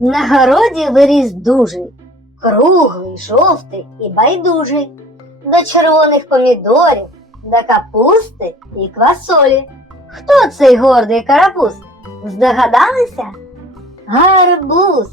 На городі виріс дужий, круглий, жовтий і байдужий, до червоних помідорів, до капусти і квасолі. Хто цей гордий карапуз? Здогадалися? Гарбуз.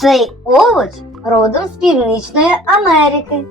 Цей овоч родом з Північної Америки.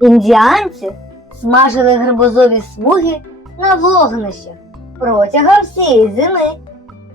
Індіанці смажили гарбузові смуги на вогнищах протягом всієї зими.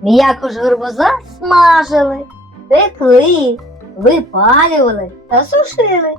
М'яко ж гарбуза смажили, пекли, випалювали та сушили.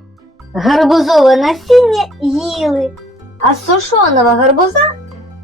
Гарбузове насіння їли, а з сушеного гарбуза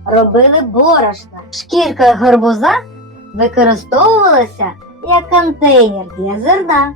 робили борошна. Шкірка гарбуза використовувалася як контейнер для зерна.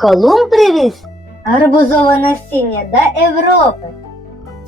Колумб привіз гарбузове насіння до Європи.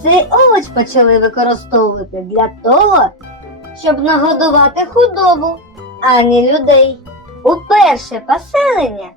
Цей овоч почали використовувати для того, щоб нагодувати худобу, а не людей. Уперше поселення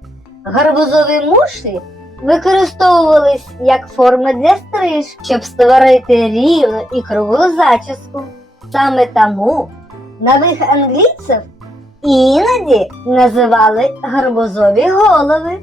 гарбузові мушлі використовувались як форми для стриж, щоб створити рівну і круглу зачіску. Саме тому нових англійців іноді називали гарбузові голови.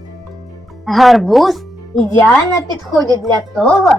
Гарбуз ідеально підходить для того,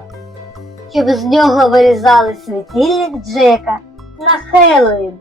щоб з нього вирізали світильник Джека на Хеллоуін.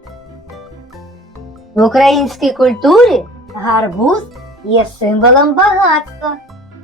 В українській культурі гарбуз є символом багатства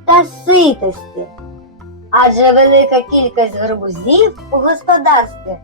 та ситості, адже велика кількість гарбузів у господарстві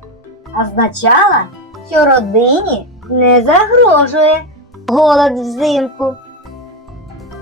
означала, що родині не загрожує голод взимку.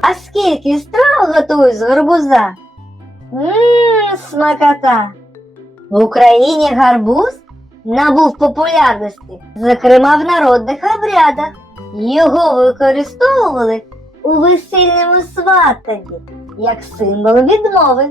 А скільки страв готують з гарбуза? Ммм, смакота! В Україні гарбуз набув популярності, зокрема в народних обрядах. Його використовували у весільному сватанні як символ відмови.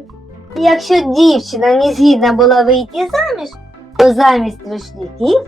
Якщо дівчина не згідна була вийти заміж, то замість рушників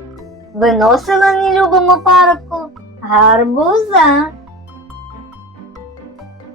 виносила нелюбому парубку гарбуза.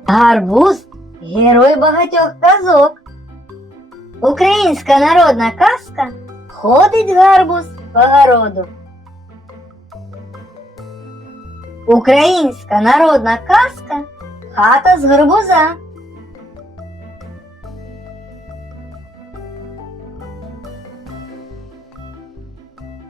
Гарбуз герой багатьох казок. Українська народна казка ходить гарбуз по городу. Українська народна казка хата з гарбуза.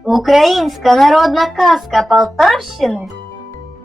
Українська народна казка Полтавщини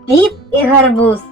Піп і гарбуз.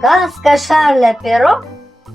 Казка Шарля Перо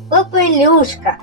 Попелюшка.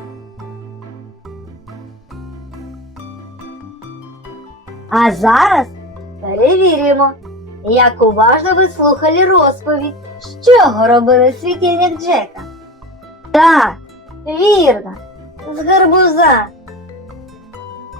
А зараз перевіримо, як уважно ви слухали розповідь, з чого робили світильник Джека. Так, вірно, з гарбуза.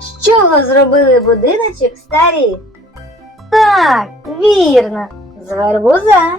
З чого зробили будиночок старі? Так, вірно, з гарбуза.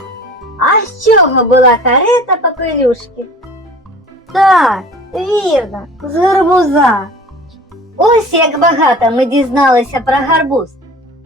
А з чого була карета попелюшки? Так, вірно, з гарбуза. Ось як багато ми дізналися про гарбуз.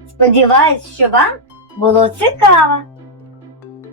Сподіваюсь, що вам було цікаво.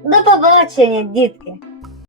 До побачення, дітки!